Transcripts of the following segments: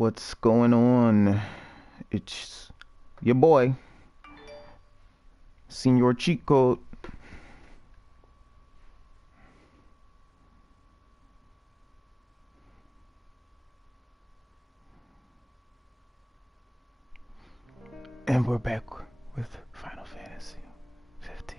What's going on? It's your boy, Senor Code. And we're back with Final Fantasy 15.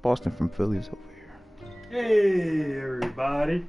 Boston from Philly is over here. Hey, everybody.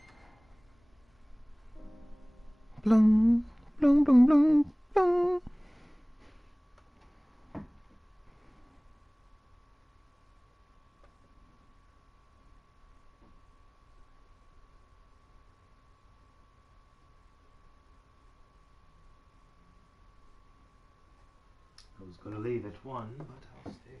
One, but I'll stay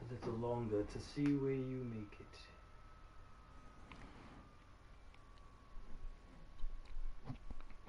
a little longer to see where you make it.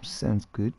Sounds good.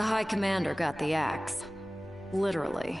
The High Commander got the axe. Literally.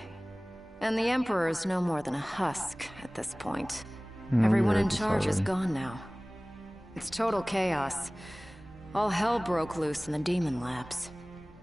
And the Emperor is no more than a husk at this point. Mm, Everyone in heard this charge is gone now. It's total chaos. All hell broke loose in the Demon Labs.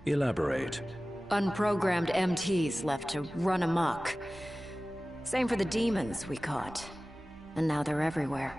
Elaborate. Unprogrammed MTs left to run amok. Same for the demons we caught. And now they're everywhere.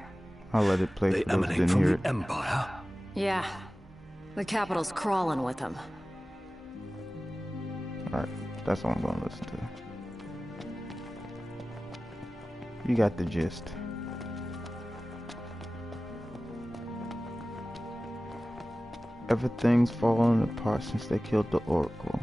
I'll let it play They for those who emanate from hear the it. Empire. Yeah. The capital's crawling with them. Alright, that's what I'm gonna listen to. You got the gist. Everything's falling apart since they killed the Oracle.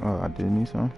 Oh, I did need some.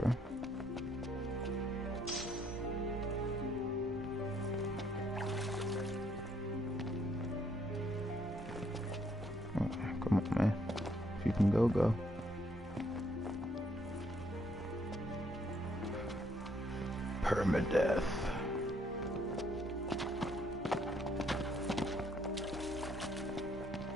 Okay.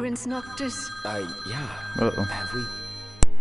Prince Noctis? Uh, yeah. Uh-oh. Have we?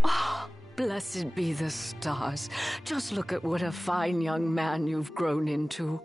Oh, Blessed be the stars. Just look at what a fine young man you've grown into.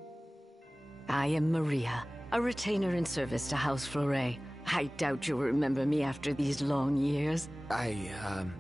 I am Maria, a retainer in service to House Fleuret. I doubt you'll remember me after these long years. I, um.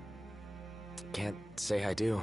Can't say I do.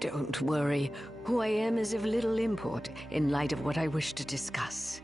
Don't worry. Who I am is of little import in light of what I wish to discuss.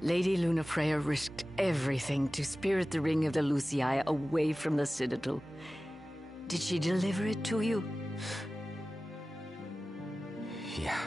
Lady Lunafreya risked everything to spirit the ring of the Lucii away from the Citadel. Did she deliver it to you? Yeah.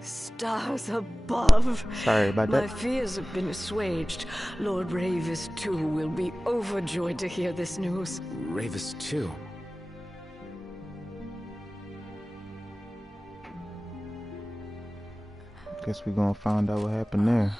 Stars above! Sorry about My that. fears have been assuaged. Lord Ravus, too, will be overjoyed to hear this news. Ravus, too. Guess we're gonna find out what happened there.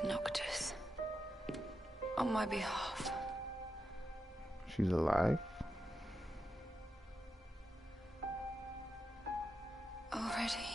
The ringed Noctis. On my behalf. She's alive. Already.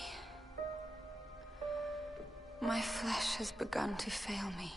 My flesh has begun to fail me.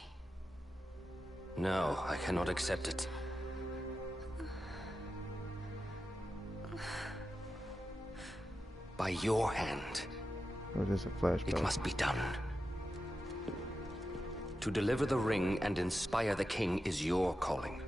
No, I cannot accept it. By your hand, Or is this a it must be done. To deliver the ring and inspire the king is your calling.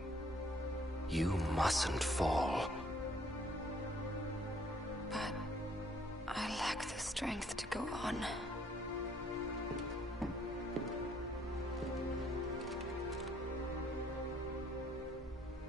You mustn't fall. But I lack the strength to go on.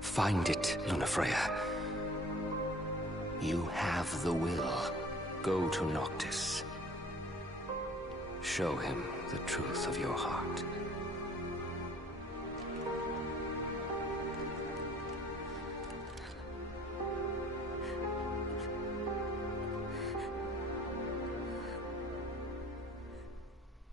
Find it, Lunafreya. You have the will. Go to Noctis. Show him the truth of your heart.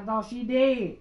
I thought she dead.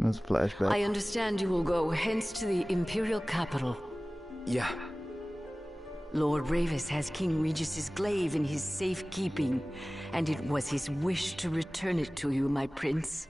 That's a flashback. I understand you will go hence to the Imperial capital. Yeah. Lord Ravus has King Regis's glaive in his safekeeping, and it was his wish to return it to you, my prince.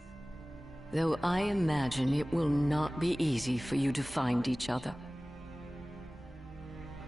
Though I imagine it will not be easy for you to find each other.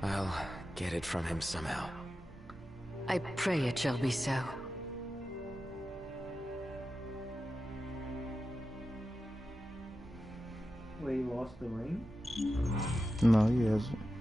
I'll get it from him somehow. I pray it shall be so. He lost the ring? No, he hasn't.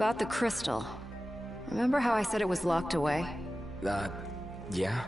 About the crystal. Remember how I said it was locked away? Uh, yeah?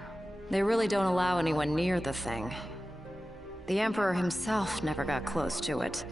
They really don't allow anyone near the thing. The Emperor himself never got close to it.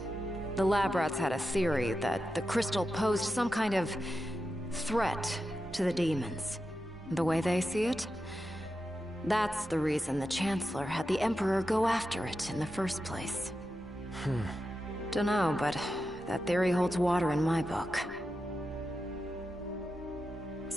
The lab rats had a theory that the crystal posed some kind of threat to the demons. The way they see it? That's the reason the Chancellor had the Emperor go after it in the first place. Hmm. Dunno, but that theory holds water in my book.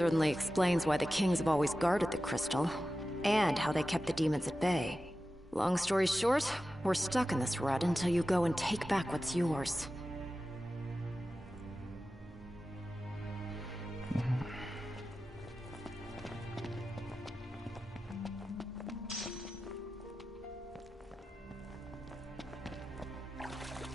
Certainly explains why the kings have always guarded the crystal, and how they kept the demons at bay. Long story short, we're stuck in this rut until you go and take back what's yours.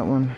That one?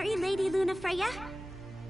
Marry Lady Lunafreya?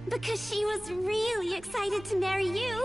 Because she was really excited to marry you.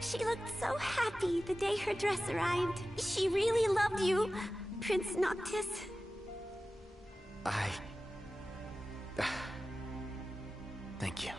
She looked so happy the day her dress arrived. She really loved you, Prince Noctis. I... Uh, thank you.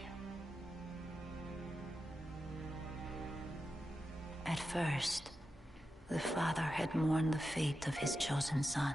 At first, the father had mourned the fate of his chosen son.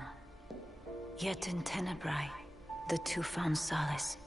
Yet in Tenebrae, the two found solace.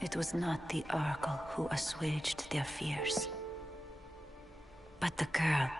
It was not the Oracle who assuaged their fears. But the girl,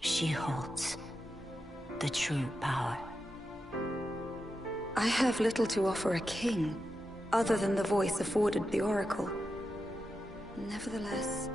she holds the true power. I have little to offer a king, other than the voice afforded the Oracle. Nevertheless...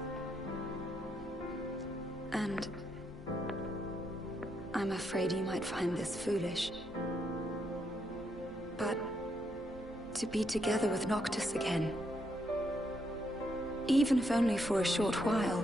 And... I'm afraid you might find this foolish. But... To be together with Noctis again... Even if only for a short while...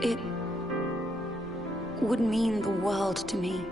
It... would mean the world to me.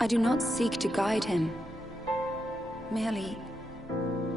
I do not seek to guide him. Merely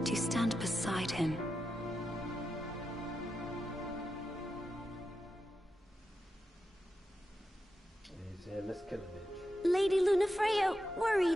to stand beside him.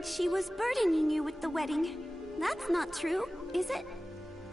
Worried she was burdening you with the wedding. That's not true, is it?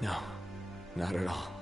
No, not at all.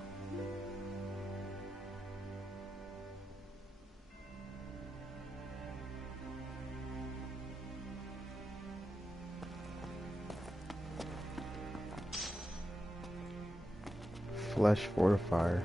Flesh fortifier.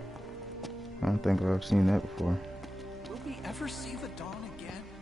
I don't think I've ever seen that before. Will we ever see the dawn again?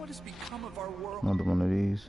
What has become of our world? Another one of these.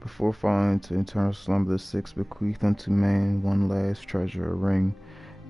Before falling into eternal slumber, the six bequeathed unto man one last treasure, a ring.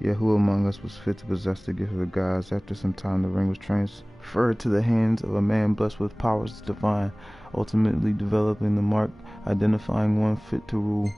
Yet who among us was fit to possess the gift of the gods? After some time, the ring was transferred to the hands of a man blessed with powers divine, ultimately developing the mark, identifying one fit to rule.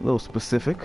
A little specific.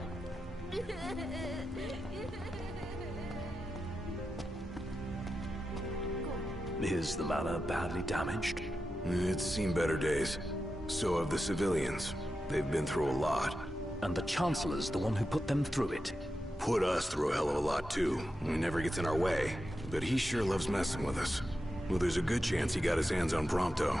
Civilians. They've been through a lot. And the Chancellor's the one who put them through it. Put us through a hell of a lot too. He never gets in our way. But he sure loves messing with us. Well, there's a good chance he got his hands on Prompto.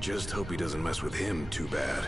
Just hope he doesn't mess with him too bad.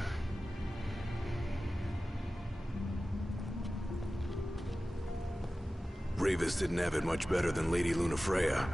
Ravus didn't have it much better than Lady Lunafreya.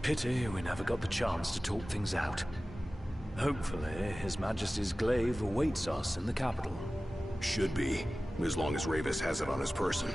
Pity we never got the chance to talk things out. Hopefully, His Majesty's glaive awaits us in the capital. Should be, as long as Ravus has it on his person.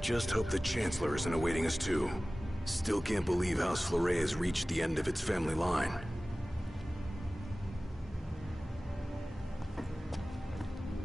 Just hope the Chancellor isn't awaiting us too. Still can't believe House Fleuret has reached the end of its family line.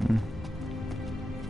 Hmm.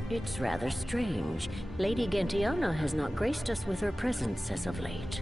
It's rather strange. Lady Gentiana has not graced us with her presence as of late.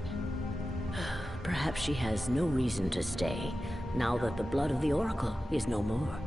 Perhaps she has no reason to stay, now that the blood of the Oracle is no more.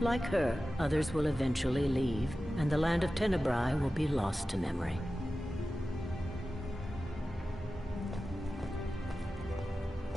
Like her, others will eventually leave, and the land of Tenebrae will be lost to memory.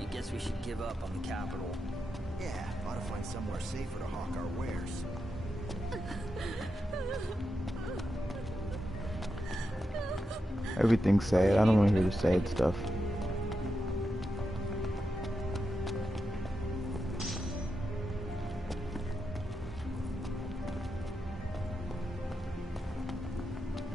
I guess we should give up on the capital. Yeah, ought to find somewhere safer to hawk our wares. Everything's sad. I don't want to hear the sad stuff.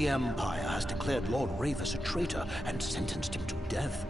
The Empire has declared Lord Ravus a traitor and sentenced him to death.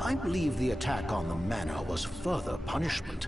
I believe the attack on the manor was further punishment.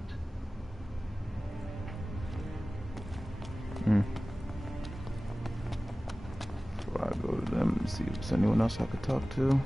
Hmm. Before I go to them and see if there's anyone else I could talk to.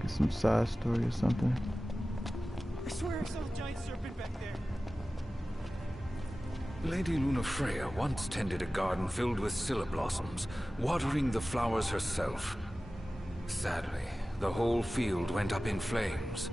Get some side story or something. I swear I saw a giant serpent back there. Lady Lunafreya once tended a garden filled with scilla blossoms, watering the flowers herself. Sadly, the whole field went up in flames.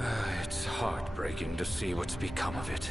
Ah, it's heartbreaking to see what's become of it.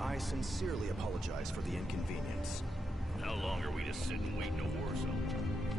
I sincerely apologize for the inconvenience. How long are we to sit and wait to war zone?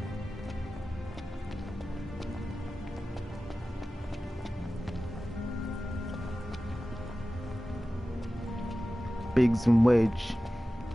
Biggs and Wedge.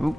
Oop.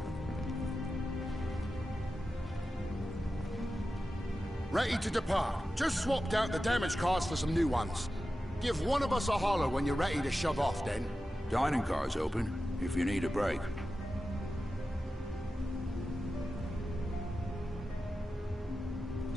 Ready to depart. Just swapped out the damage cards for some new ones. Give one of us a holler when you're ready to shove off, then. Dining car's open, if you need a break.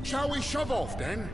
Shall we shove off, then?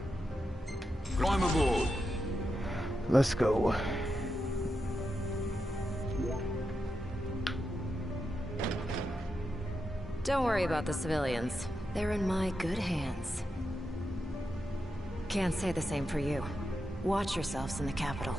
Climb aboard. Let's go. Don't worry about the civilians. They're in my good hands. Can't say the same for you. Watch yourselves in the capital.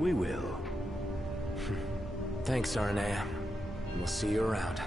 We will. Thanks, Aranea. We'll see you around.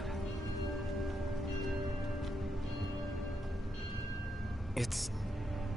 It's...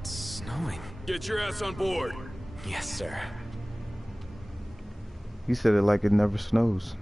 snowing. Get your ass on board. Yes, sir. He said it like it never snows.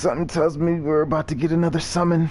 Something tells me we're about to get another summon.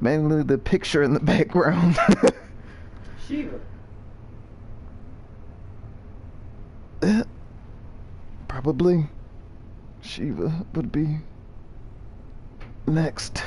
Mainly the picture in the background. Shiva. Eh, Probably Shiva would be next.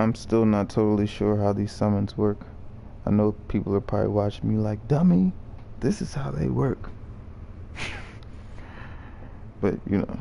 I'm still not totally sure how these summons work. I know people are probably watching me like, dummy, this is how they work. but, you know,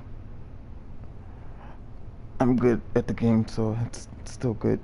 I'm good at the game, so it's still good.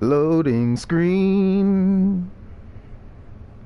Loading screen.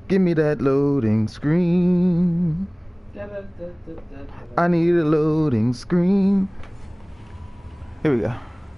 Give me that loading screen. I need a loading screen. Here we go.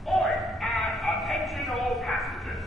Attention all passengers.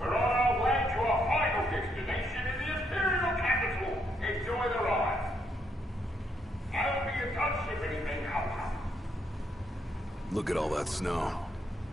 We're on our way to our final destination in the Imperial capital. Enjoy the ride. I'll be in touch if anything comes up. Look at all that snow.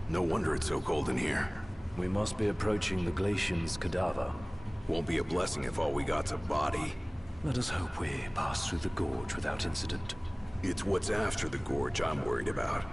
No wonder it's so cold in here. We must be approaching the Glacian's cadaver. Won't be a blessing if all we got's a body. Let us hope we pass through the gorge without incident. It's what's after the gorge I'm worried about.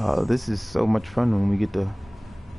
Oh, this is so much fun when we get to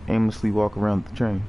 aimlessly walk around the train.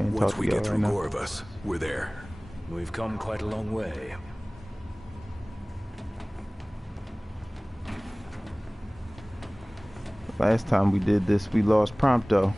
Can't Once talk we y'all get through right now. Gorvus, we're there. We've come quite a long way. Last time we did this, we lost Prompto.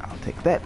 I'll take that.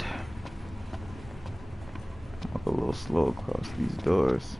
Walk a little slow across these doors.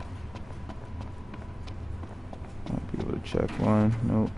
Might be able to check one. Nope.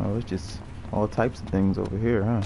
Oh, it's just all types of things over here, huh?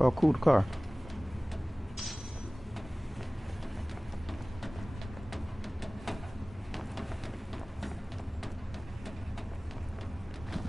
Well, cool the car.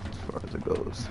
As far as it goes.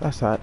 That's hot.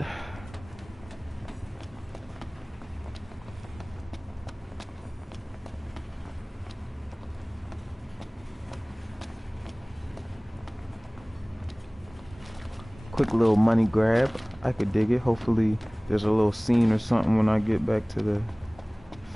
Quick little money grab. I could dig it. Hopefully there's a little scene or something when I get back to the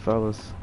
fellas.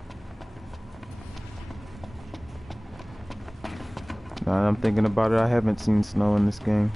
Now that I'm thinking about it, I haven't seen snow in this game.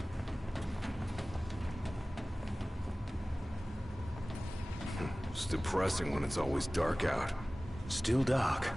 It's depressing when it's always dark out. Still dark.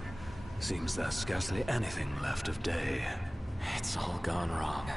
Seems there's scarcely anything left of day. It's all gone wrong.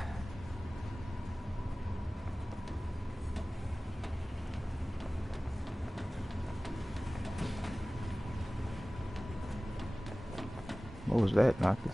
What was that, Noctis?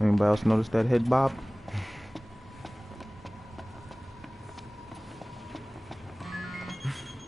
Anybody else notice that head bob?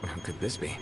Who could this be?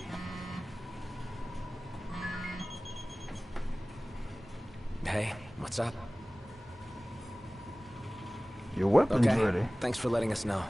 Hey, what's up? Your weapon's okay. ready. Thanks for letting us know.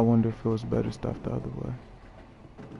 I wonder if it was better stuff the other way.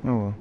Oh well.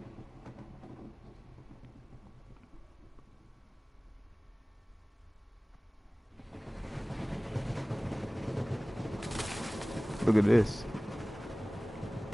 Look at this.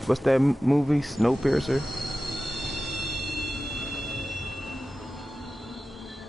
What's that movie? Snowpiercer?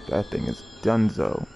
That thing is dunzo.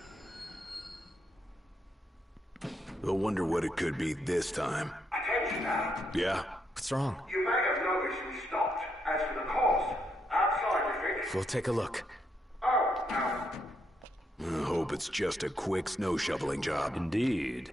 I wonder what it could be this time. Attention. Yeah? What's wrong? You may have noticed we stopped. As for the cause, outside of it. We'll take a look. Oh, now, I hope it's just a quick snow shoveling job. Indeed.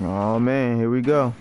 Oh man, here we go.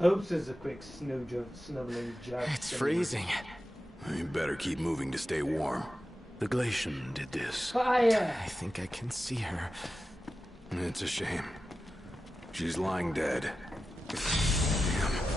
Hopes is a quick snow jo- snubbling job. It's freezing. You better keep moving to stay warm. The Glacian did this. Fire! Uh, I think I can see her. It's a shame. She's lying dead. Damn,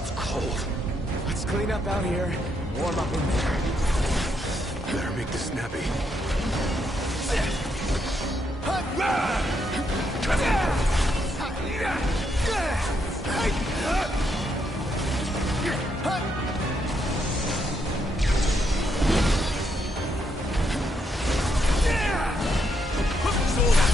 it's cold. Let's clean up out here. Warm up in there. Better make this snappy. Let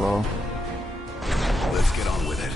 his. Let's get on with it.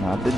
Not the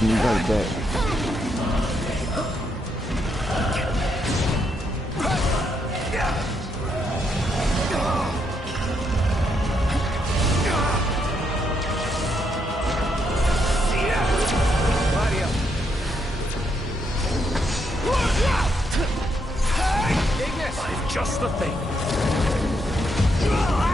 But he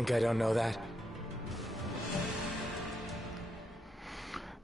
Think I don't know that?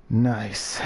Nice.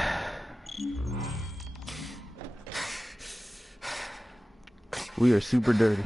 We are super dirty.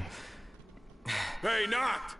Hey, Noct!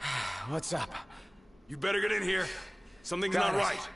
What's up? You better get in here. Something's Got not it. right.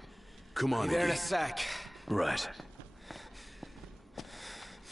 Come on, Be there in a Iggy. sec. Right.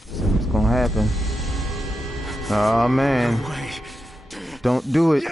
What's gonna happen? Oh man. Don't do it.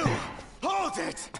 Hold it!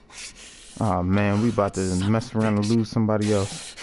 Oh man, we about to mess around and lose somebody else.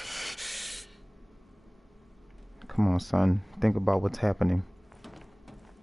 Come on, son. Think about what's happening.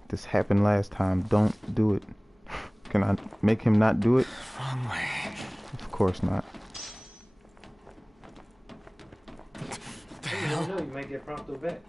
This happened last time. Don't do it. Can I make him not do it? Wrong way. Of course not. You never know, you might get Prompto back.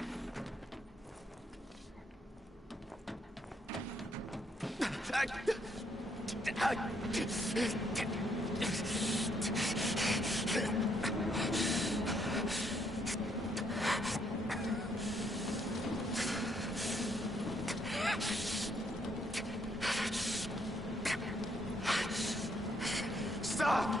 Stop!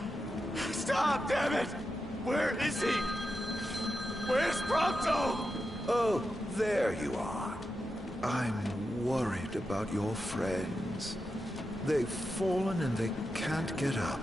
Stop, damn it! Where is he? Where's Prompto? Oh, there you are. I'm worried about your friends. They've fallen and they can't get up.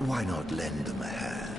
Why not lend them a hand?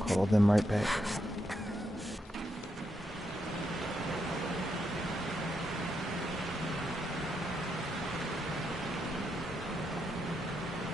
Call them right back.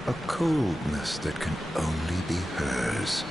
A coldness that can only be hers.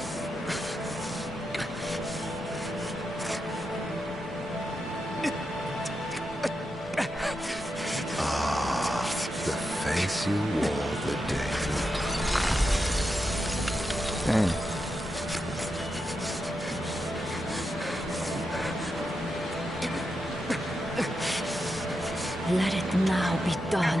Let it now be done,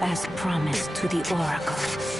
as promised to the Oracle.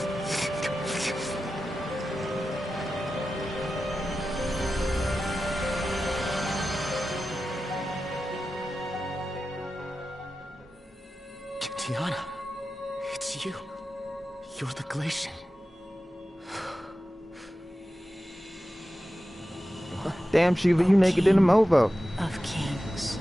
Shiva, you naked in a movo. Of kings,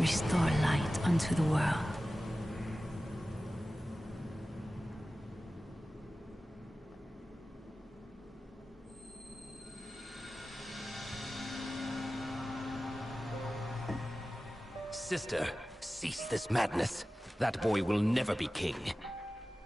restore light unto the world. Sister, cease this madness. That boy will never be king.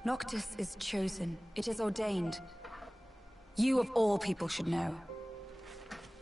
Noctis is chosen. It is ordained. You of all people should know.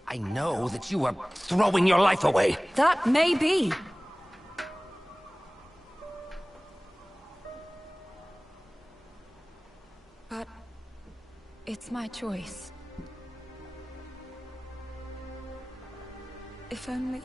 I know that you are throwing your life away. That may be. But it's my choice. If only...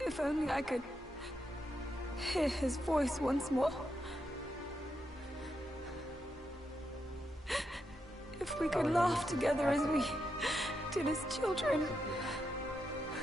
If only I could hear his voice once more. If we could laugh together as we did as children.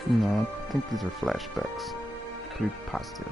No, I think these are flashbacks. Pretty positive.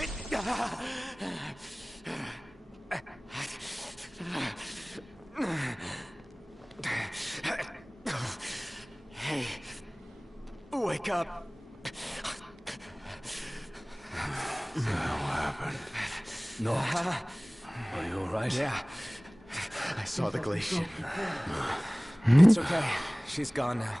It's hmm? okay. She's gone now.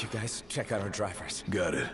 You guys check out our drivers. Got it.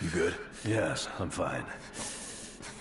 You good? Yes, I'm fine.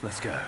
Let's go.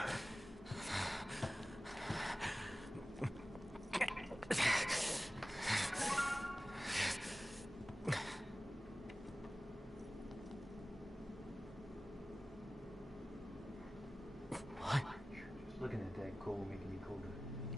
Just looking at that coal making me colder.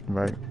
Right.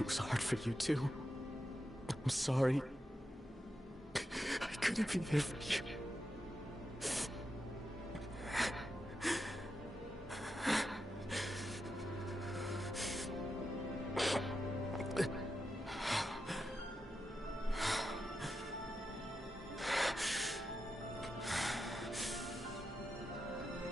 It was hard for you too. I'm sorry. I couldn't be there for you.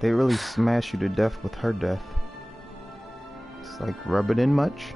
They really smash you to death with her death. It's like rub it in much.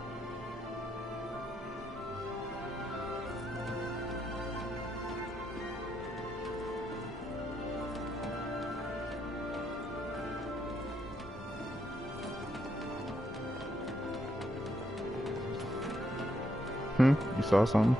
You saw something?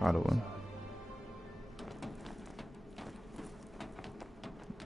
Other one.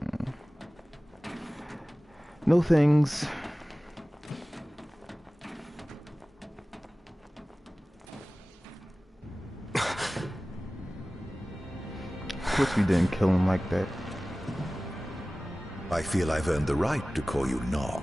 Mm. No things. Of course we didn't kill him like that. I feel I've earned the right to call you Noct.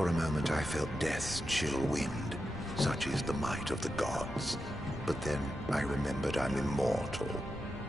For a moment I felt death's chill wind. Such is the might of the gods. But then I remembered I'm immortal.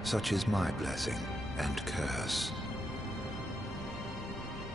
Such is my blessing and curse.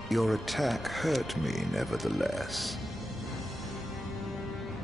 Your attack hurt me, nevertheless.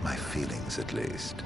My feelings, at least.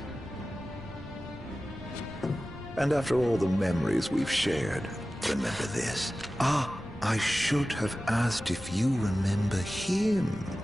And after all the memories we've shared, remember this. Ah, I should have asked if you remember him.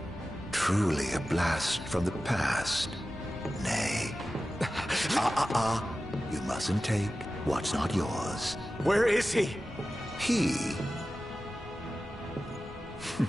Truly a blast from the past. Nay. ah, ah, ah. You mustn't take what's not yours. Where is he? He?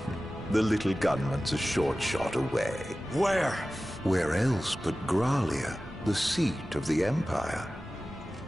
the little gunman's a short shot away. Where? Where else but Gralea, the seat of the Empire?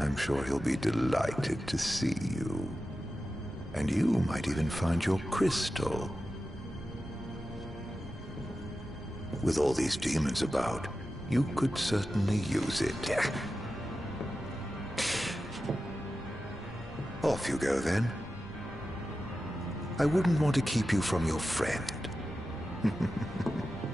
I'm sure he'll be delighted to see you. And you might even find your crystal. With all these demons about, you could certainly use it. Off you go then. I wouldn't want to keep you from your friend.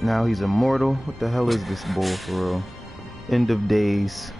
Now he's immortal. What the hell is this bull for real? End of days.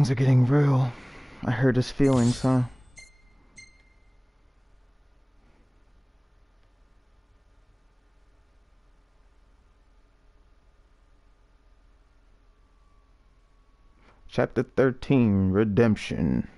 Things are getting real. I hurt his feelings, huh? Chapter 13 Redemption.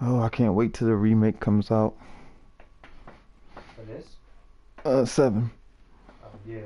Oh, I can't wait till the remake comes out. For this? Uh, 7. Oh, yeah.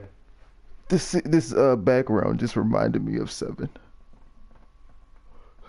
This this uh background just reminded me of 7.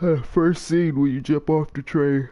Uh, first scene when you jump off the train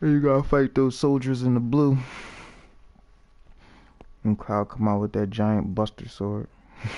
and you gotta fight those soldiers in the blue. And Cloud come out with that giant buster sword.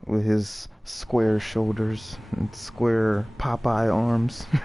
with his square shoulders and square Popeye arms.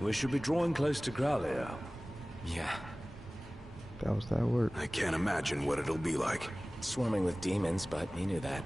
We should be drawing close to Gralea. Yeah. That was that work. I can't imagine what it'll be like. Swarming with demons, but he knew that.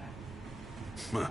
Huh.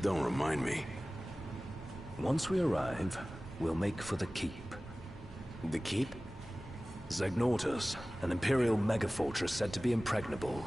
Don't remind me. Once we arrive, we'll make for the Keep. The Keep? Zegnautus, an Imperial megafortress said to be impregnable.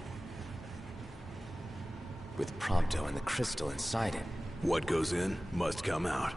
With Prompto and the crystal inside it. What goes in must come out.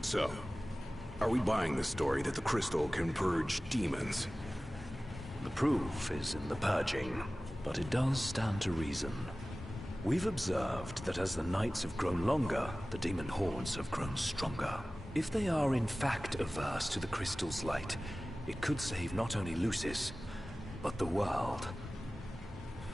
So, are we buying the story that the crystal can purge demons? The proof is in the purging, but it does stand to reason. We've observed that as the nights have grown longer, the demon hordes have grown stronger. If they are in fact averse to the crystal's light, it could save not only Lucis, but the world.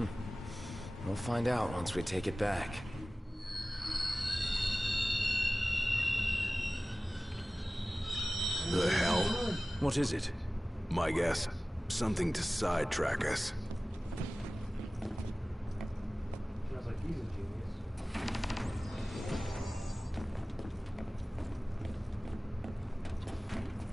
we'll find out once we take it back. The hell? What is it? My guess, something to sidetrack us. Sounds like he's a genius.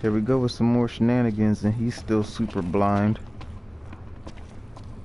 Here we go with some more shenanigans, and he's still super blind.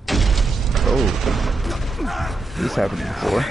Oh. This happened before.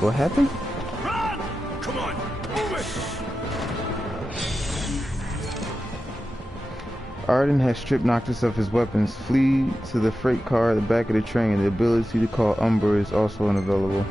What happened? Run! Come on, move it! Ardyn has stripped Noctis of his weapons. Flee to the freight car at the back of the train. The ability to call Umbra is also unavailable.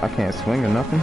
I can't swing or nothing.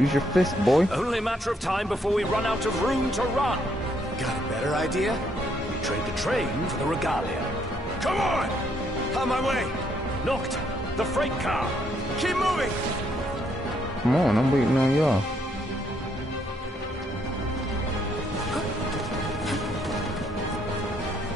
Use your fist, boy. Only a matter of time before we run out of room to run. Got a better idea? Trade the train for the regalia. Come on! On my way! Noct! the freight car! Keep moving! Come on, I'm waiting on y'all.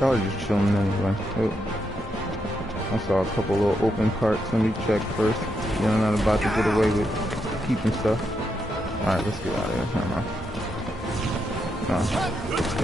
Y'all are just chilling anyway. Oh. I saw a couple little open carts. Let me check first. I'm not about to get away with keeping stuff. Alright, let's get out of here. Never mind.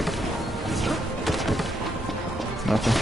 No. Nothing.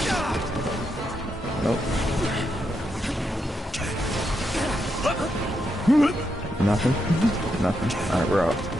Nope. Nothing. Nothing. Alright, we're out.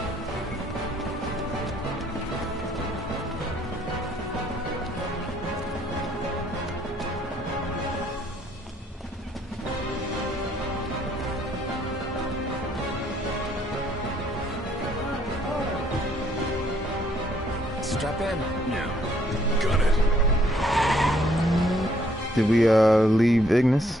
Uh leave Ignis?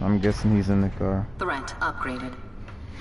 I'm guessing he's in the car. Threat upgraded.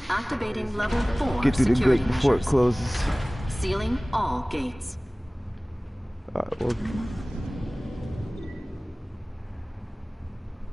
Activating level 4 Get through the security gate before it closes. Sealing all gates. Uh, well,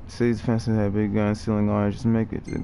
City's fencing that big gun sealing orange. Just make it. uh,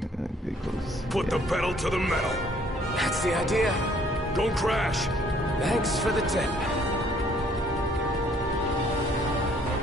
Get close. Put the pedal to the metal. That's the idea. Don't crash. Thanks for the tip.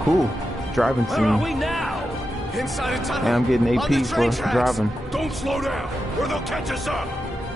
Cool. Driving Where are we now? Inside a tunnel. And I'm getting AP for tracks. driving. Don't slow down, or they'll catch us up.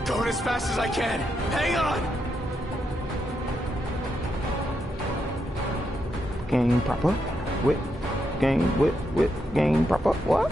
Going as fast as I can. Hang on. Game proper. Whip. Game whip. Whip. Game proper. What?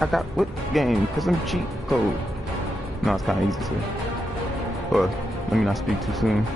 I got whip game because I'm cheat code. No, it's kind of easy to. But let me not speak too soon.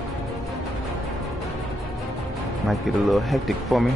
Might get a little hectic for me.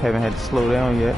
Haven't had to slow down yet.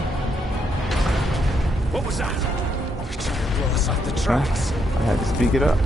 What was that? They're trying to blow us off the Huh? tracks. I had to speak it up.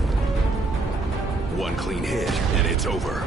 One clean hit, and it's over.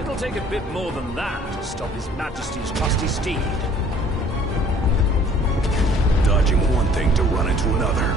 It'll take a bit more than that to stop His Majesty's trusty steed. Dodging one thing to run into another.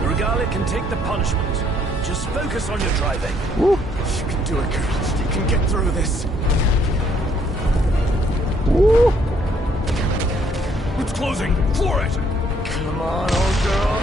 The regalia can take the punishment. Just focus on your driving. Woo! You can do it, girl. You can get through this. Woo! It's closing. Floor it. Come on, old girl.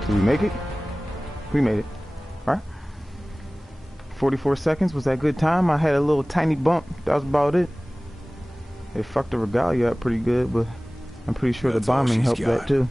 Did we make it? We made it. Alright. 44 seconds. Was that good time? I had a little tiny bump. That was about it. It fucked the regalia up pretty good, but I'm pretty sure That's the bombing helped got. that too.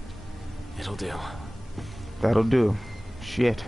It'll do. That'll do. Shit.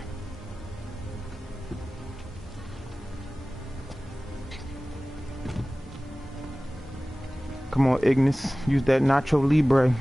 Come on, Ignis. Use that Nacho Libre.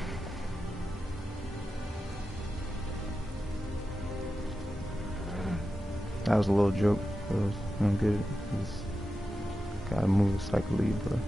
That was a little joke. It was I'm good. Just gotta move it's like Libra.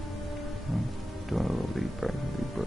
I'm doing a little Libra, Libra.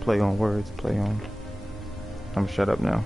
Play on words, play on. I'm shut up now.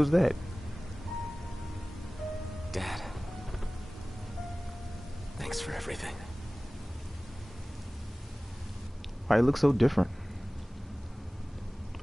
Was that? Dad. Thanks for everything. Why it looks so different?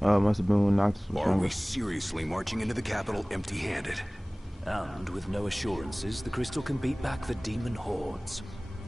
Uh, must have been when Noctis was Are we seriously marching into the capital empty-handed? And with no assurances, the crystal can beat back the demon hordes.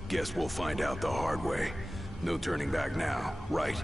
Guess we'll find out the hard way. No turning back now, right?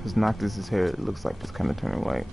Because Noctis's hair it looks like it's kind of turning white.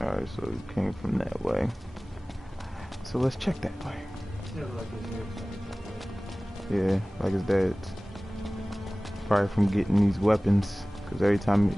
Alright, so it came from that way. So let's check that way. Yeah, like his dad's. Probably from getting these weapons. Because every time he...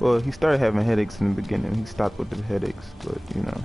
Well, he started having headaches in the beginning. He stopped with the headaches, but, you know.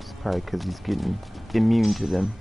It's probably because he's getting immune to them.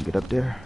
We get up there?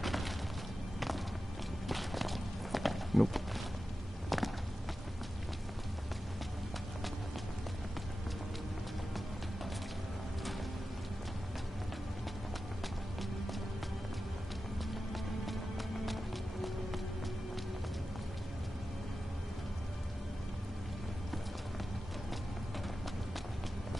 Nope.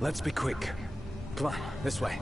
Let's be quick. Come on, this way.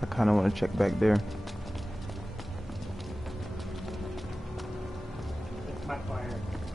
I kind of want to check back there.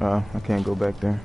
Uh, I can't go back there.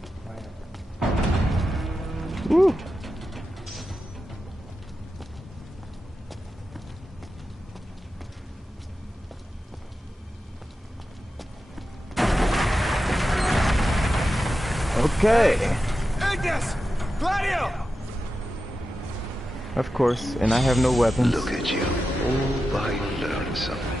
Course, and I have no weapons. Look at you. Oh, I learned something.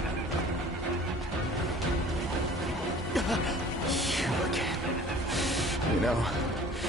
You again. You know,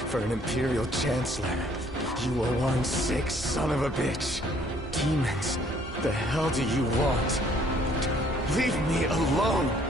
for an Imperial Chancellor, you are one sick son of a bitch. Demons, the hell do you want? Leave me alone!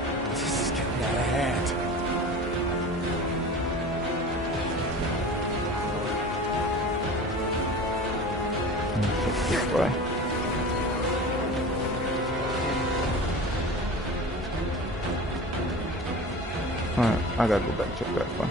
Gotta go back check that one.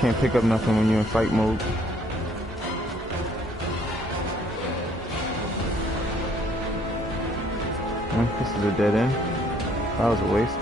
Can't pick up nothing when you're in fight mode. this is a dead end. That was a waste.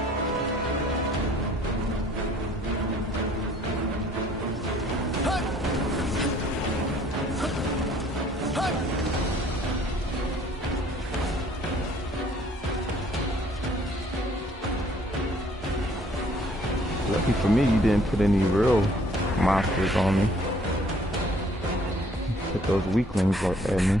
Weaklings at me.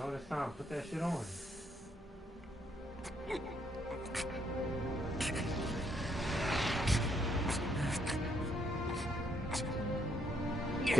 All this time, put that shit on.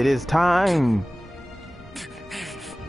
It is time.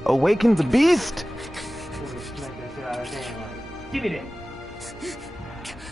Awaken the beast! Give me that.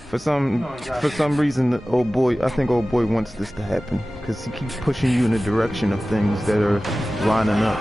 For some oh for some reason, old boy, I think old boy wants this to happen because he keeps pushing you in the direction of things that are lining up.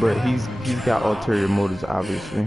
But he's he's got ulterior motives, obviously.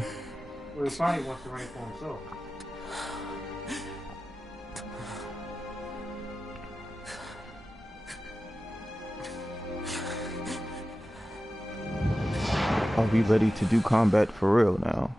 Well, he probably wants to run it for himself. Are we ready to do combat for real now?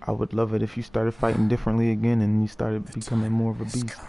I would love it if you started fighting differently again and you started becoming more of a beast.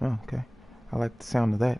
Oh, okay. I like the sound of that.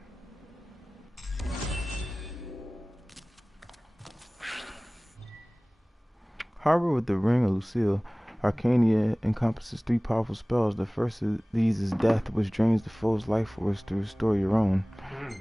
Harbor with the Ring of Lucii. Arcana encompasses three powerful spells. The first of these is Death, which drains the foe's life force to restore your own. Hmm.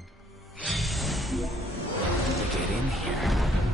Get in here.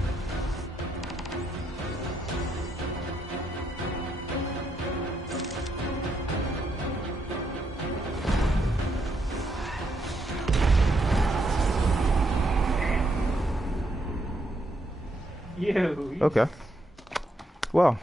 Okay. Well,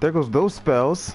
there goes those spells.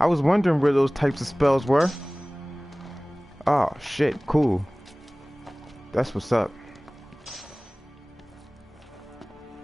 I was wondering where those types of spells were. Oh, shit, cool. That's what's up.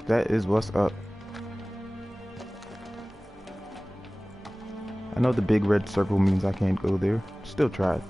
That is what's up. I know the big red circle means I can't go there. Still try it.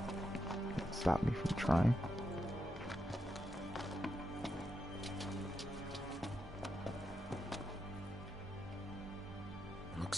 Stop me from trying.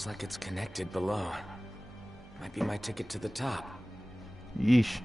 Looks like it's connected below. Might be my ticket to the top. Yeesh.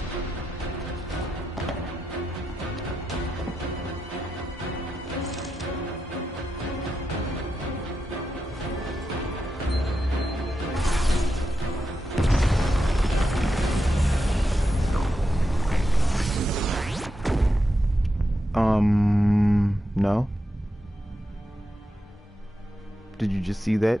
See that?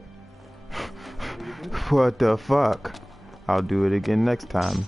what the fuck? I'll do it again next time.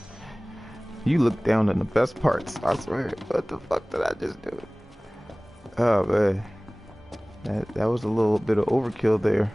You look down on the best parts, I swear. What the fuck did I just do? Oh man. That that was a little bit of overkill there.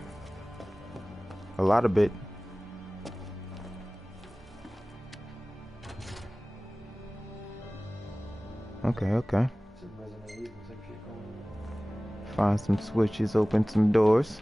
A lot of bit. Okay, okay. Find some switches, open some doors.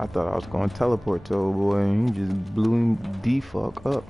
I thought I was going to teleport to old boy and he just blew him the fuck up.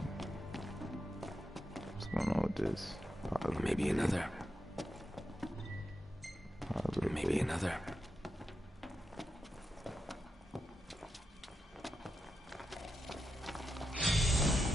What's going on with this? Probably Maybe another. Probably Maybe another.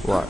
Watch.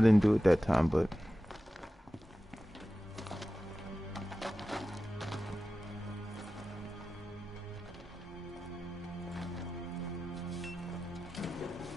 I didn't do it that time, but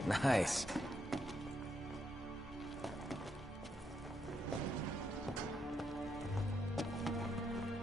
Nice.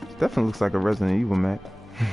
it definitely looks like a Resident Evil map.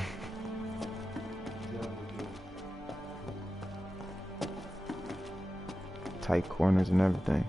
Tight corners and everything.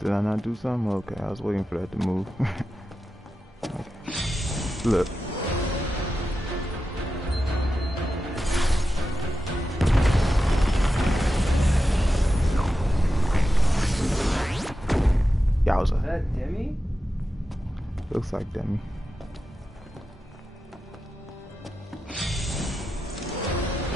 Did I not do something? Okay, I was waiting for that to move. Okay. Look. Looks like Demi.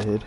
Bed.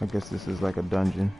I guess this is like a dungeon.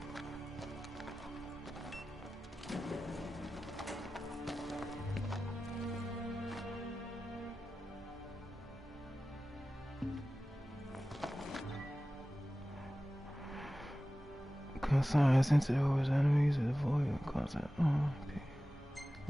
Since it was enemies of the void concept. Oh,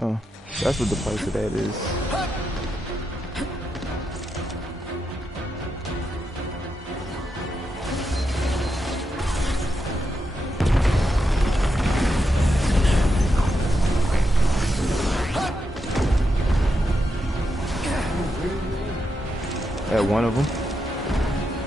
oh, that's what the price of that is. At one of them.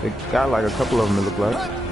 They got like a couple of them, it look like.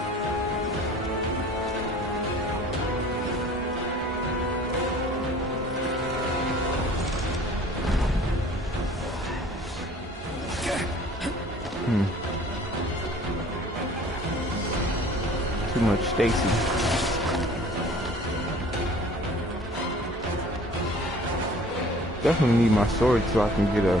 My sword so I can get a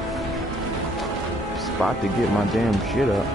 spot to get my damn shit up.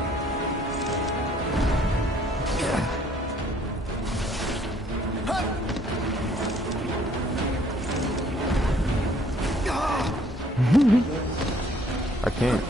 I can't.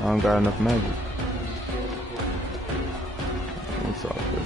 I don't got enough magic. It's all good.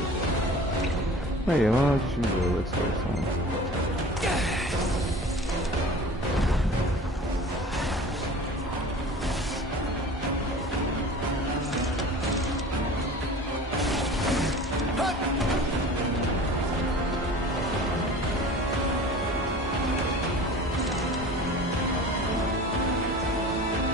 Hey, why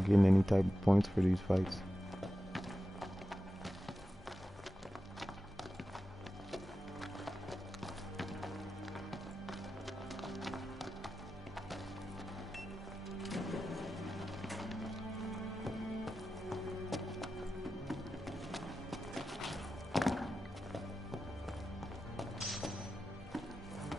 getting any type of points for these fights.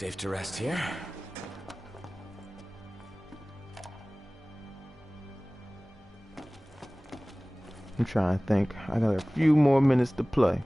Safe to rest here. I'm trying to think. I got a few more minutes to play.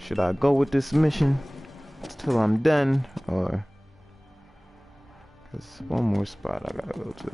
Should I go with this mission till I'm done, or there's one more spot I gotta go to.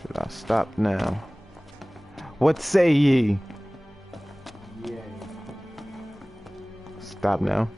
Should I stop now? What say ye? Yay. Stop now.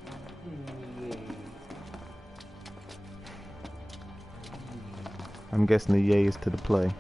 I'm guessing the yay is to the play.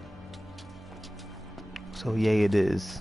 So yay it is.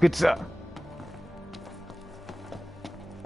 Good sir.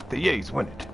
The yays win it.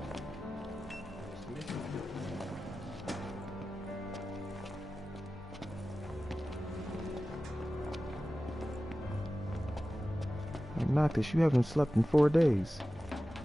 Noctis, you haven't slept in four days.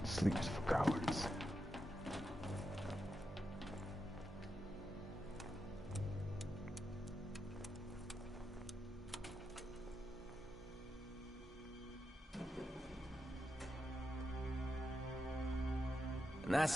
Sleeps for cowards.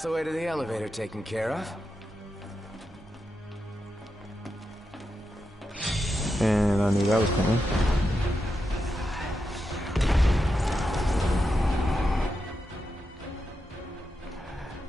The way to the elevator taken care of. And I knew that was coming.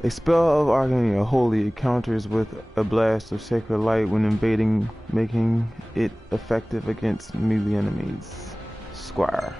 A spell of Arcana Holy encounters with a blast of sacred light when invading, making it effective against melee enemies. Squire.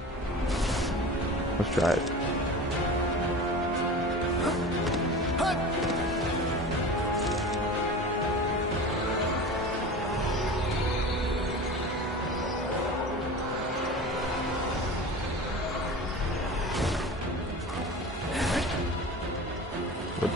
Let's try it.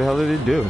The hell did it do?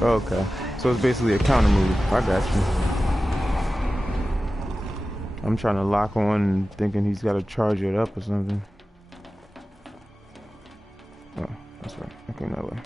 Okay, so it's basically a counter move. I got you. I'm trying to lock on thinking he's got to charge it up or something. Oh, that's right. I came that way.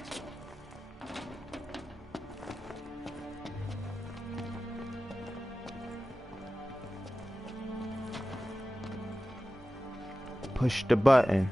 Push the button.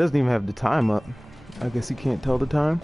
Doesn't even have the time up. I guess he can't tell the time.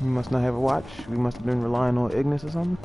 He must not have a watch. We must have been relying on Ignis or something.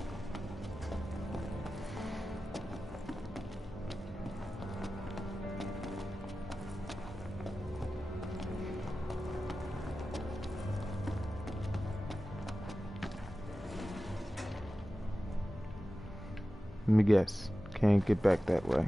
Let me guess. Can't get back that way.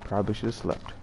Probably should have slept.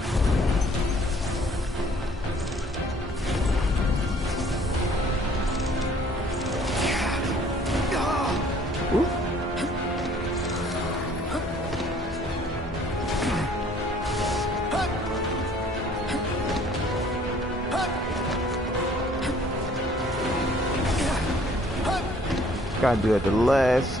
Do at the last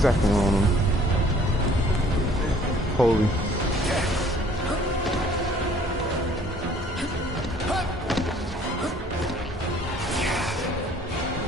second on him. Holy.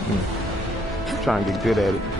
Hmm. Trying to get good at it.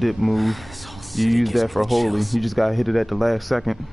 Dip move. You use that for holy. You just gotta hit it at the last second.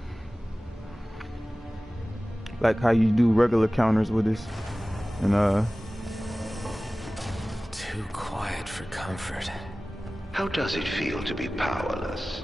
Like how you do regular counters with this. And uh Too quiet for comfort. How does it feel to be powerless?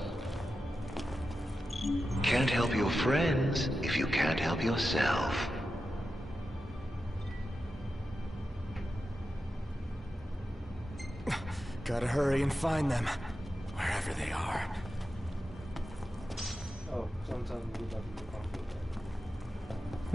Can't help your friends if you can't help yourself. Gotta hurry and find them.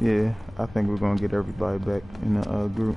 Yeah, I think we're gonna get everybody back in the uh, group.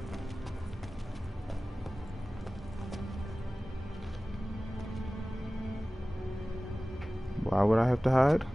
Why would I have to hide?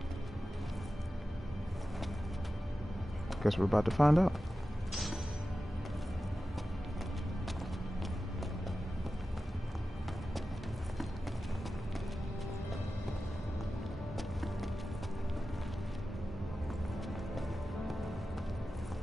Guess we're about to find out.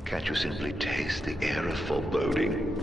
Can't you simply taste the air of foreboding?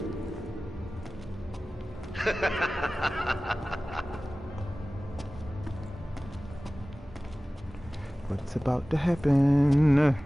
What's about to happen?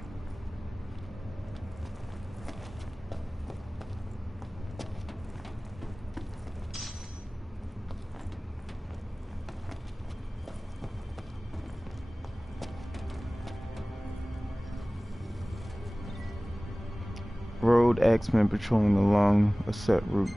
Road patrolling along a set route.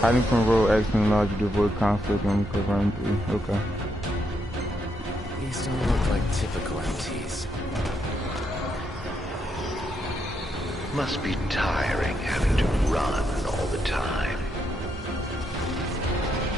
Hiding from road Axemen allows you to avoid conflict and recover MP. Okay. These don't look like typical MTs. Must be tiring having to run all the time.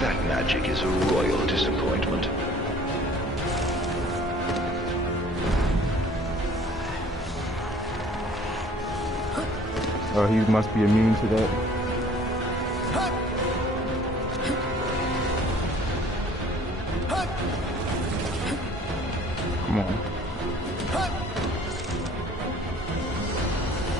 That magic is a royal disappointment. Oh, he must be immune to that.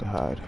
To hide.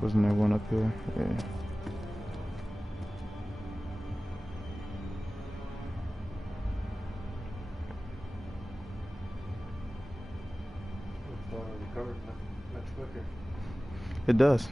Wasn't there one up here? Yeah. recovered much quicker. It does.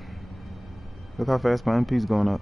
Look how fast my MP's going up.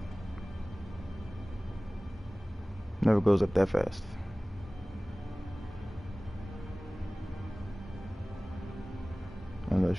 Never goes up that fast.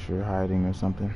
You're hiding or something.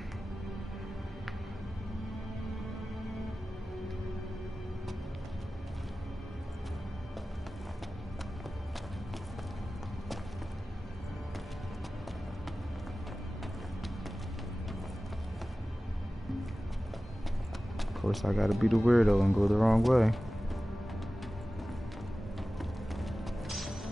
Of course, I gotta be the weirdo and go the wrong way.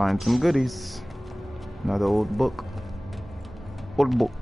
Find some goodies. Another old book. Old book.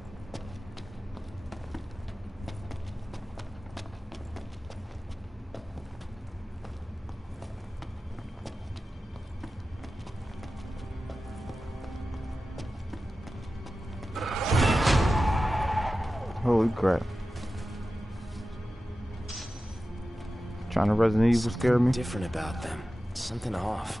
Resident Evil scare me? different about them. Something off.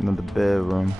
Another bedroom.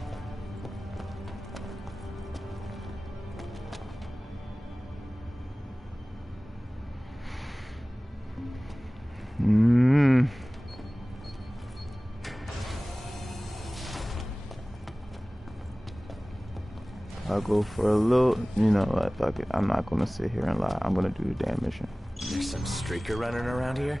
Go for a little, you know what, fuck it. I'm not gonna sit here and lie. I'm gonna do the damn mission. There's some streaker running around here?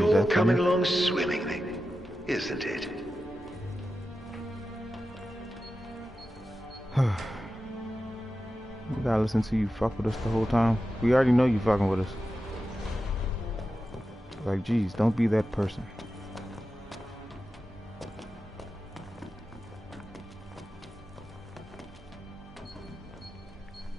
All that coming along swimmingly, isn't it? We gotta listen to you fuck with us the whole time. We already know you fucking with us. Like, geez, don't be that person.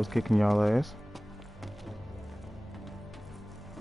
Was kicking y'all ass.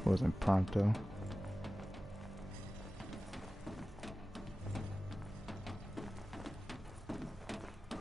Wasn't Prompto.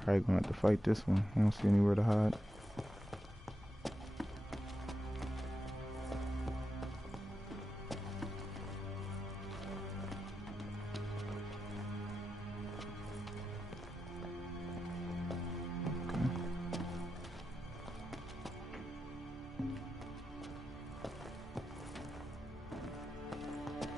Probably gonna have to fight this one. I don't see anywhere to hide.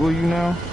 Of you now?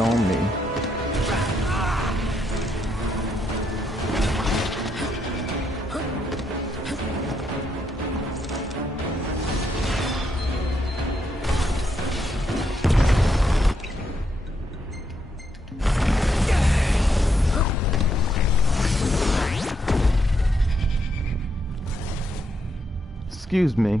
Excuse me.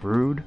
Rude.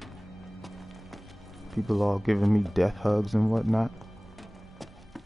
People all giving me death hugs and whatnot.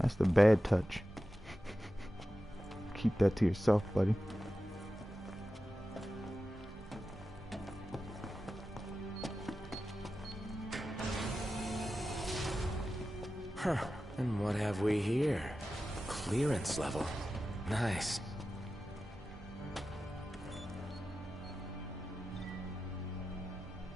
That's the bad touch. Keep that to yourself, buddy.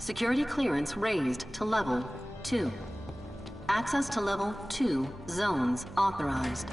Security clearance raised to level 2. Access to level 2 zones authorized.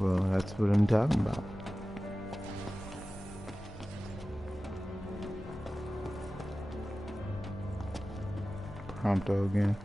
Well, that's what I'm talking about. Prompto again.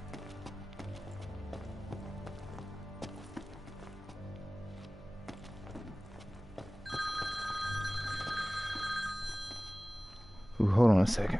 Ooh, hold on a second.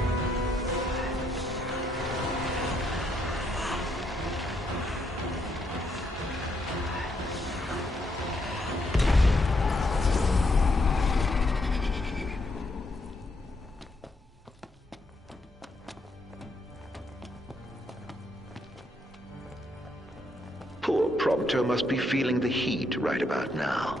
Must be feeling the heat right about now.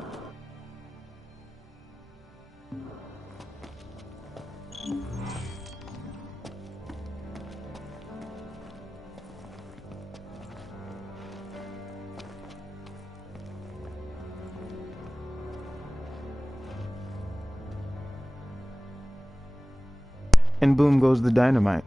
And boom goes the dynamite.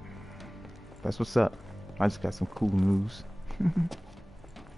That's what's up. I just got some cool news.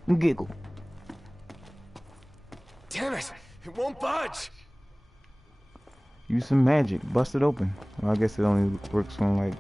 Giggle. Use some magic. Bust it open. Well, I guess it only works on like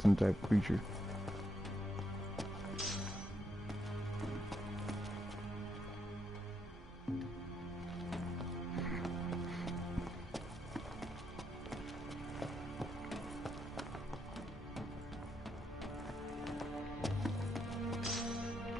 some type of creature.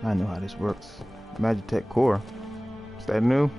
I know how this works. Magitek Core. Is that new?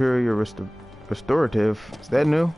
Superior rest Restorative. Is that new?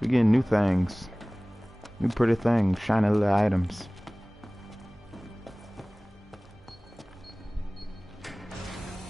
We're getting new things. New pretty things. Shiny little items.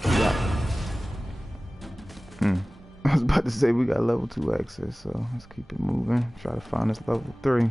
Yeah. Hmm. I was about to say we got level 2 access, so let's keep it moving. Try to find this level 3.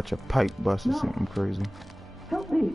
Watch a pipe bust or something crazy. Help me.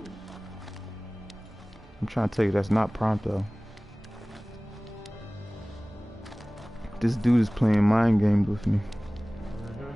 I'm trying to tell you that's not Prompto. This dude is playing mind games with me. Mm-hmm.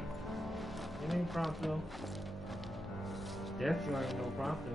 It ain't Prompto. Definitely ain't no Prompto.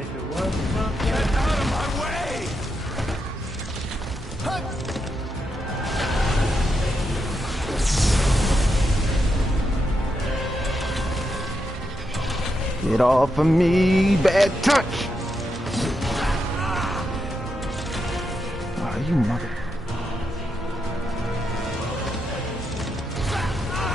If it was Prompto... Get out of my way! Get off of me, bad touch! Oh, you mother...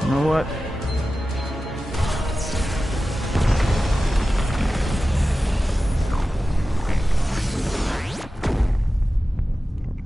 You know what?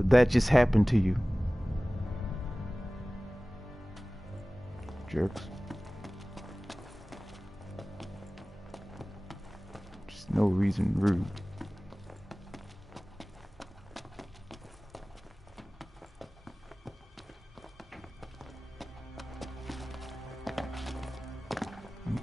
That just happened to you. Jerks. No reason rude.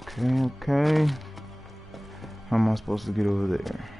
Okay, okay. How am I supposed to get over there?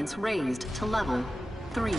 Clearance raised to level 3.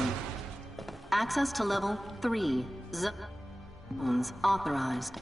Access to level 3. Zones authorized.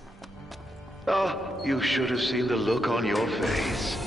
Oh, you should have seen the look on your face.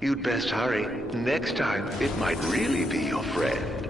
You'd best hurry. Next time, it might really be your friend.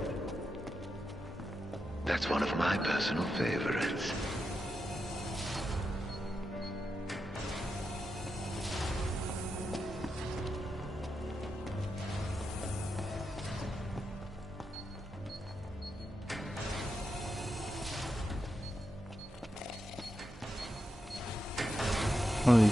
That's one of my personal favorites.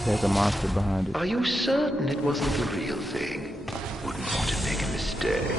One has a monster behind it. Are you certain it wasn't the real thing? Wouldn't want to make a mistake.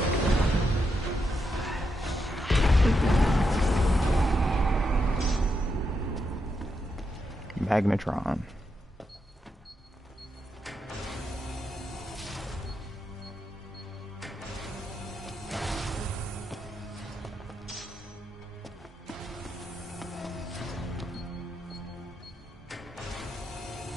Magnetron.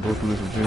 Gotta go through this with you.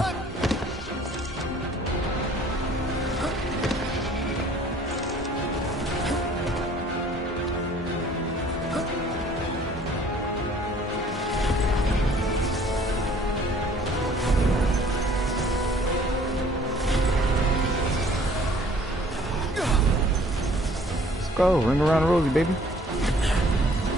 Let's go, ring around rosy, baby.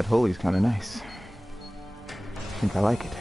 That holy's kind of nice. I think I like it.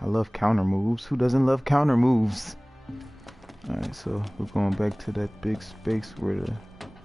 I love counter moves. Who doesn't love counter moves? Alright, so we're going back to that big space where the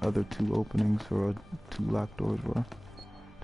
other two openings or two locked doors were.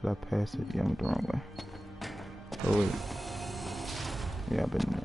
Did I pass it? Yeah, I went the wrong way. Oh wait. Yeah, but no.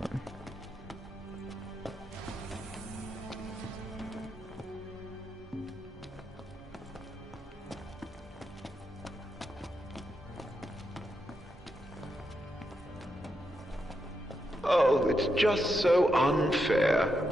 Oh, it's just so unfair.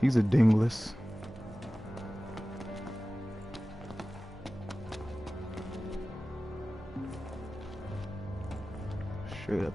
He's a dingless.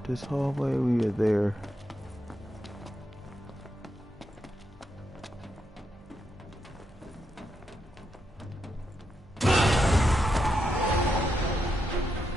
This hallway, we are there.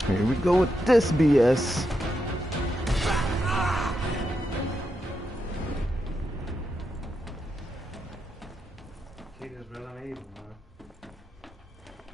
Here we go with this BS.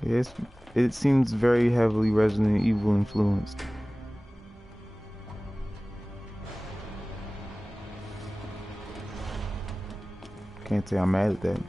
Yes, it seems very heavily Resident Evil influenced. Can't say I'm mad at that.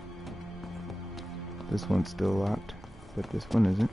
This one's still locked, but this one isn't.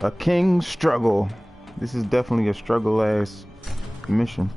A king's struggle. This is definitely a struggle ass mission.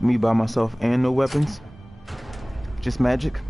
Me by myself and no weapons. Just magic.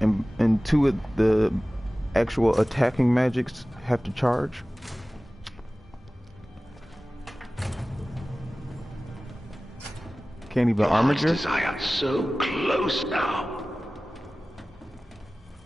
And and two of the actual attacking magics have to charge. Can't even armor desire so close now.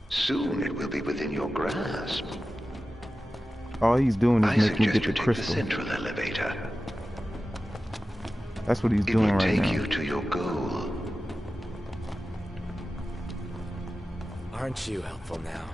Soon it will be within your grasp. All he's doing is I making suggest get you the crystal. the central elevator. That's what he's It doing will right take now. you to your goal. Aren't you helpful now?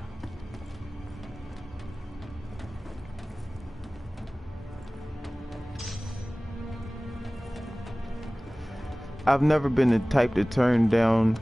I've never been the type to turn down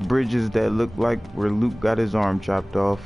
bridges that look like where Luke got his arm chopped off.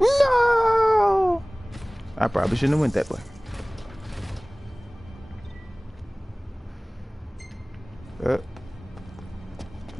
No! I probably shouldn't have went that way.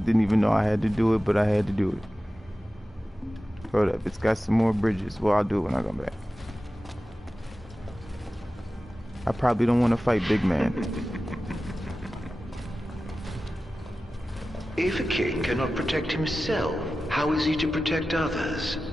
Didn't even know I had to do it, but I had to do it. Hold up, it's got some more bridges. Well, I'll do it when I come back. I probably don't want to fight Big Man. If a king cannot protect himself, how is he to protect others?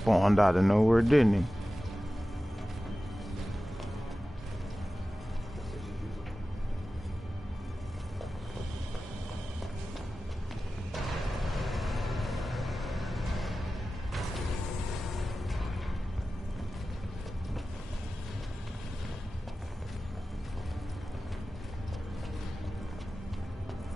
Spawned out of nowhere, didn't he?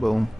Boom.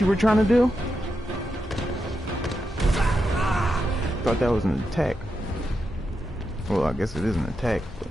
You were trying to do? Thought that was an attack. Well, I guess it is an attack, but...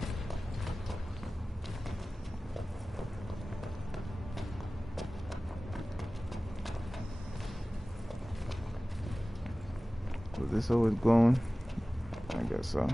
Was this always glowing? I guess so.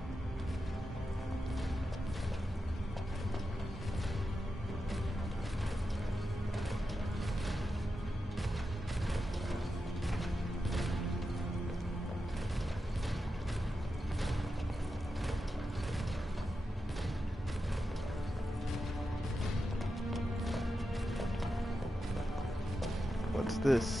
This?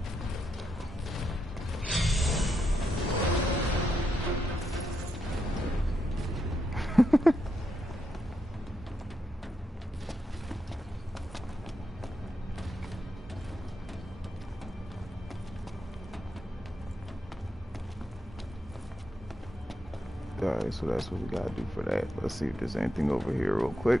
So that's what we gotta do for that. Let's see if there's anything over here real quick.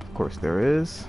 Of course there is.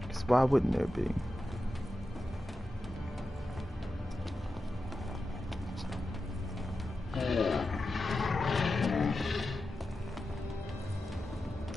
Because why wouldn't there be?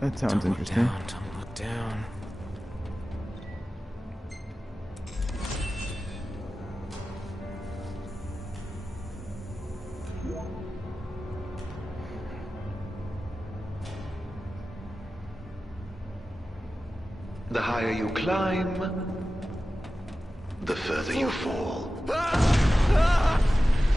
That sounds interesting. Down.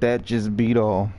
That just beat all?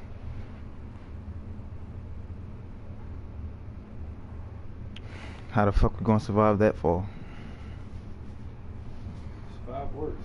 How the fuck we gonna survive that fall? Five words.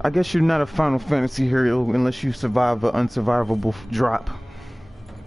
I guess you're not a Final Fantasy hero unless you survive an unsurvivable drop.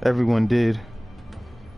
Everyone did.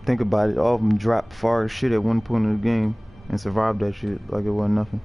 Think about it. All of them dropped far as shit at one point in the game and survived that shit like it wasn't nothing.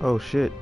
Oh shit.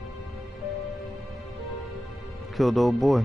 Killed old boy.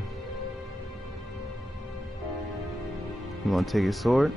You wanna take his sword?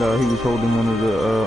Find out he was holding one of the uh.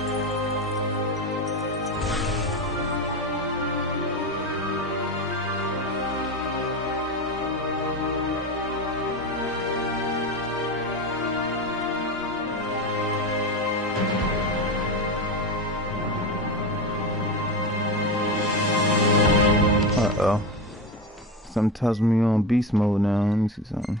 Something tells me on beast mode now. Let me see something.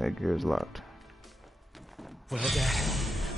Okay, gear's locked. Well, Dad,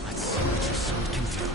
let's see what your sword can do.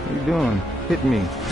What are you doing? Hit me.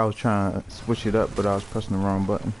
I was trying to switch it up, but I was pressing the wrong button.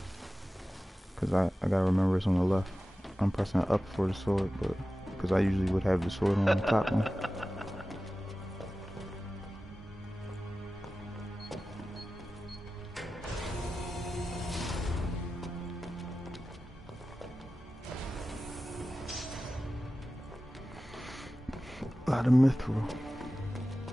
Cause I I gotta remember it's on the left. I'm pressing up for the sword, but because I usually would have the sword on the top one.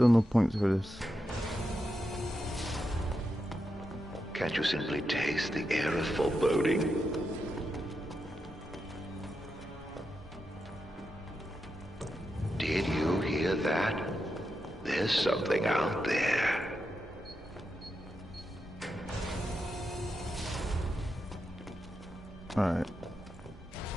Still no points for this.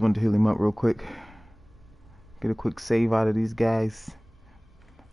Just wanted to heal him up real quick. Get a quick save out of these guys.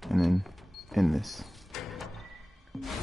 And then end this. What's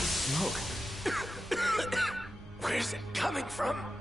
the smoke? Where's it coming from?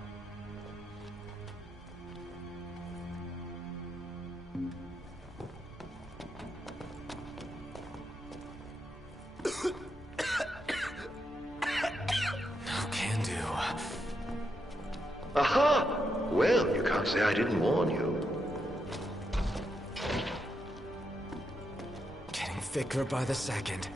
Getting by the second.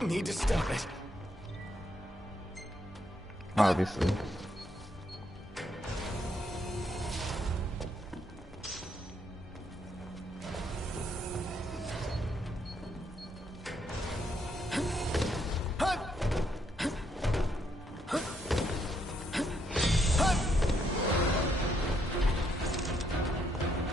Need to stop it. Obviously.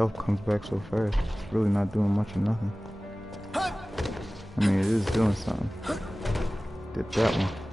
Health comes back so fast. It's really not doing much or nothing. I mean, it is doing something. Did that one.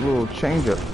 Little change up.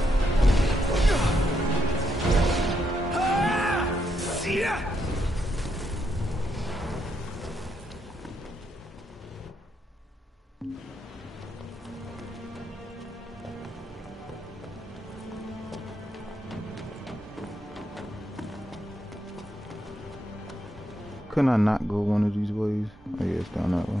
Couldn't I not go one of these ways? Oh yeah, it's down that way.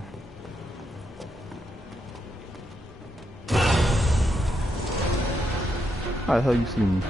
How the hell you see me?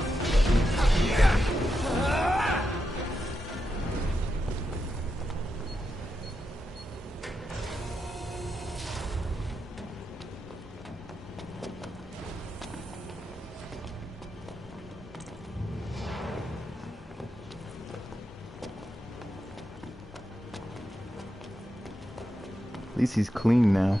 Least he's clean now.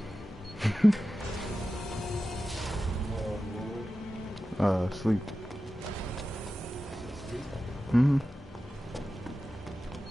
uh, sleep. hmm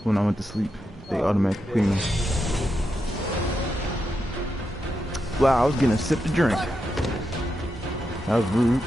When I went to sleep, they automatically clean him. Wow, I was getting a sip of drink. That was rude.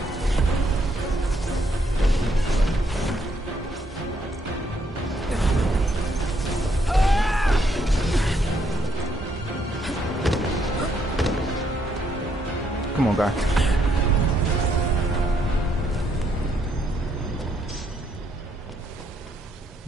Guy.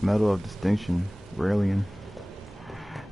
Medal of Distinction, Raelian.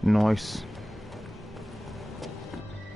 Nice.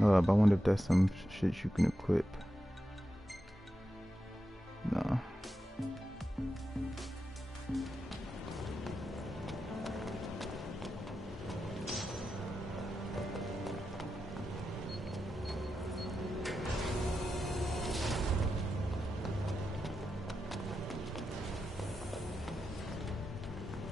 Uh, but I wonder if that's some shit you can equip.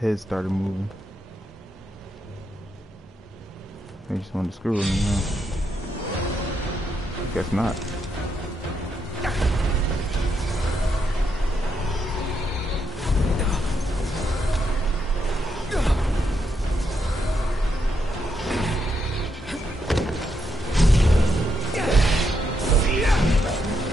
Head started moving. He just wanted to screw me, huh? Guess not.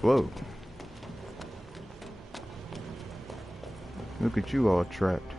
Explode. Look at you all trapped.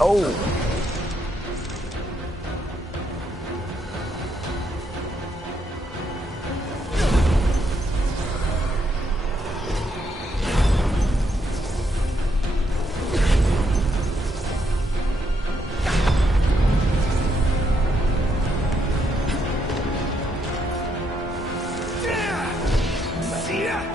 Oh.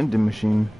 Vending machine.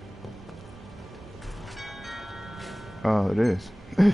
Oh, it is. I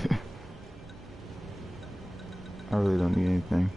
really don't need anything.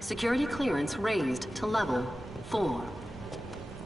Security clearance raised to level 4.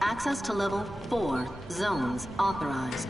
Access to level 4 zones authorized.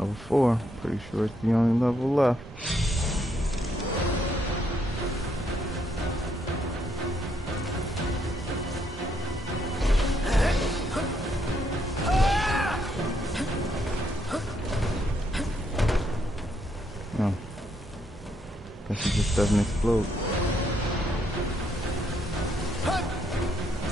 Level 4. Pretty sure it's the only level left.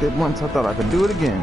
Blocked it once, I thought I could do it again.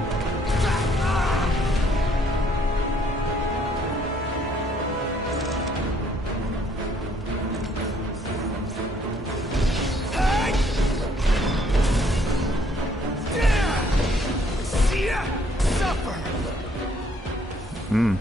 Hmm.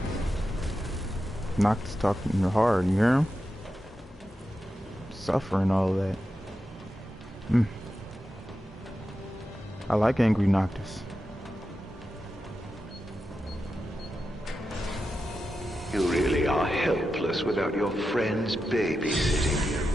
Noctis talking hard, you hear him? Suffering all that. I like Angry Noctis. You really are helpless without your friends babysitting you.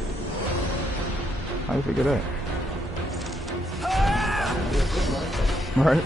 How you figure that? Right?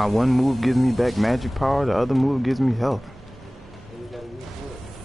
My one move gives me back magic power, the other move gives me health.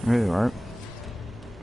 Yeah, right?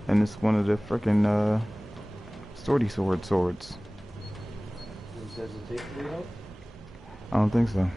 And it's one of the freaking uh, swordy sword swords. Does it take three health? I don't think so.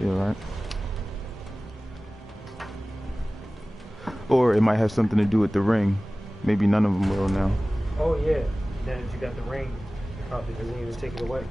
Yeah, right? Or it might have something to do with the ring. Maybe none of them will now. Oh yeah. Now that you got the ring, probably doesn't even take it away.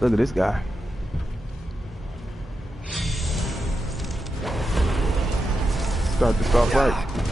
Look at this guy. Start this off right.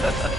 Whatever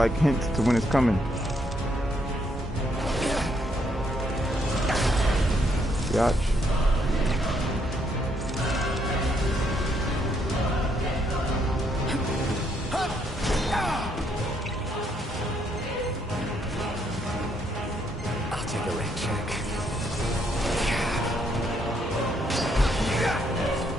like hints to when it's coming.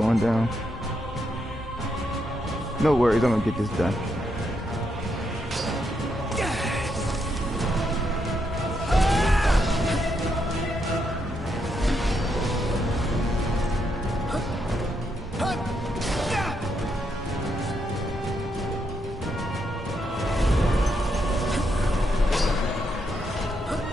Going down. No worries, I'm gonna get this done.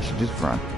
Maybe I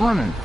running.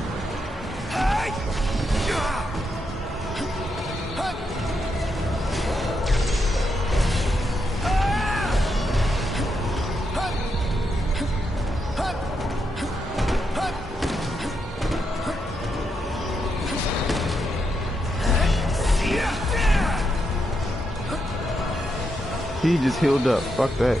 Just healed up. Fuck that.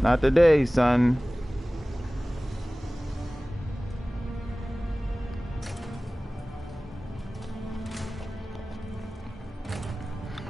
Not today, son.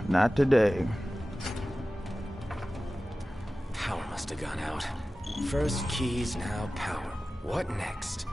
Not today. Power must have gone out. First keys, now power. What next?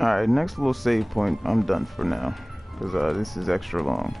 Alright, next little save point. I'm done for now because uh, this is extra long.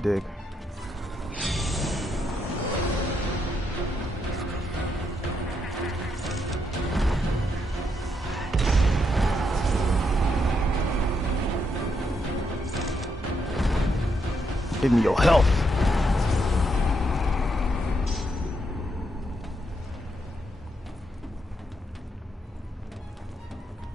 Dick.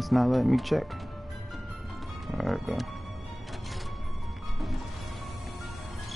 It's not letting me check? We go.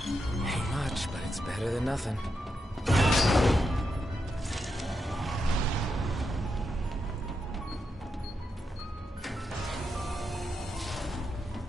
Ain't much, but it's better than nothing.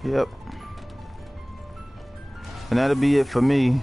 Yep. And that'll be it for me.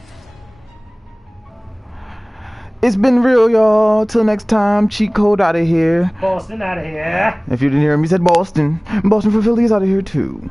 It's been real, y'all. Till next time, cheat code out of here. Boston out of here. If you didn't hear me, said Boston. Boston for Philly is out of here too.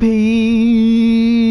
Peace.